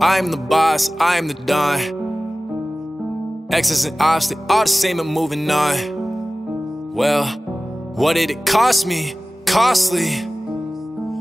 I am the boss, I am the Don. X's and O's, they all the same and moving on. Well, what did it cost me? Costly.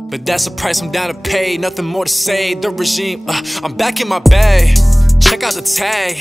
But that's the price I'm down to pay. Nothing more to say. The regime, uh, I'm back in my bag. Check out the tag.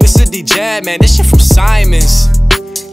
This is DJ, man. This shit from Simons.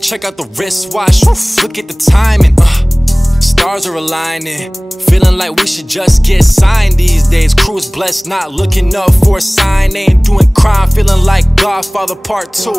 Check out the wristwatch. Oof, look at the timing. Uh, stars are aligning. Feeling like we should just get signed these days. Crew is blessed, not looking up for a sign. Ain't doing crime. Feeling like Godfather Part 2.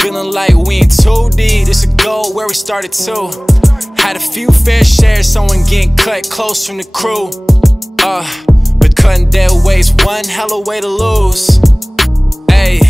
Feeling like we in 2D. This a goal where we started too. Had a few fair shares, someone getting cut close from the crew. Uh, but cutting dead weights, one hell of a way to lose. Hey,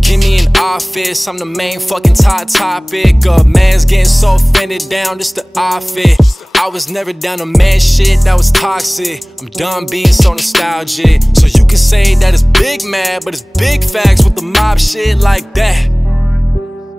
give me an office, I'm the main fucking top topic. Uh, man's getting so offended down, this the outfit. I was never down to man shit, that was toxic. I'm done being so nostalgic. So you can say that it's big mad, but it's big facts with the mob shit like that.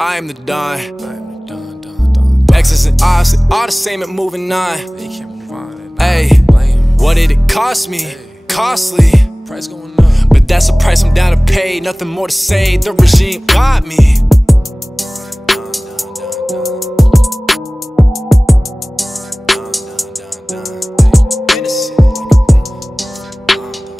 I am the Don. X's and O's, all the same and moving on. Hey, what did it cost me? Costly. Price going up. But that's the price I'm down to pay. Nothing more to say. The regime got me.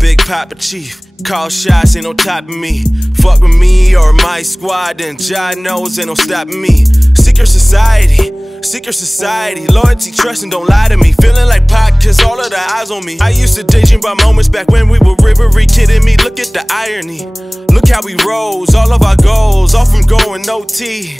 Big papa chief. Call shots, ain't no topping me. Fuck with me or my squad, then Jah knows ain't no stopping me. Secret society, secret society. Loyalty, trust, and don't lie to me. Feeling like Pac, cause all of the eyes on me. I used to daydream about moments back when we were rivery. Kidding me, look at the irony. Look how we rose, all of our goals, all from going OT.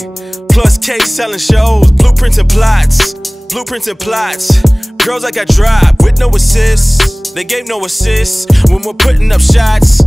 Plus K selling shows, blueprints and plots. Blueprints and plots. Girls I dropped with no assists. They gave no assists when we're putting up shots.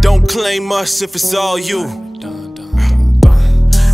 Don't claim us if it's all you.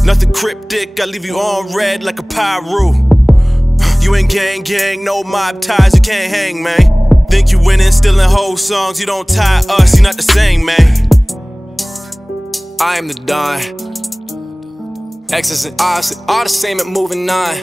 Nothing cryptic, I leave you on red like a pyro. You ain't gang gang, no mob ties, you can't hang, man. Think you winning, stealing whole songs, you don't tie us, you're not the same, man. I am the Don. X's and O's, all the same at moving on.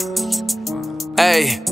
Hey,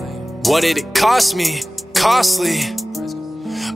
what did it cost me? Costly.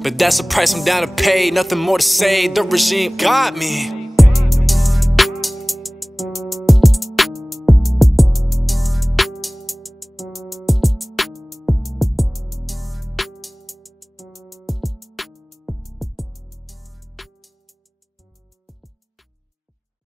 But that's the price I'm down to pay. Nothing more to say. The regime got me.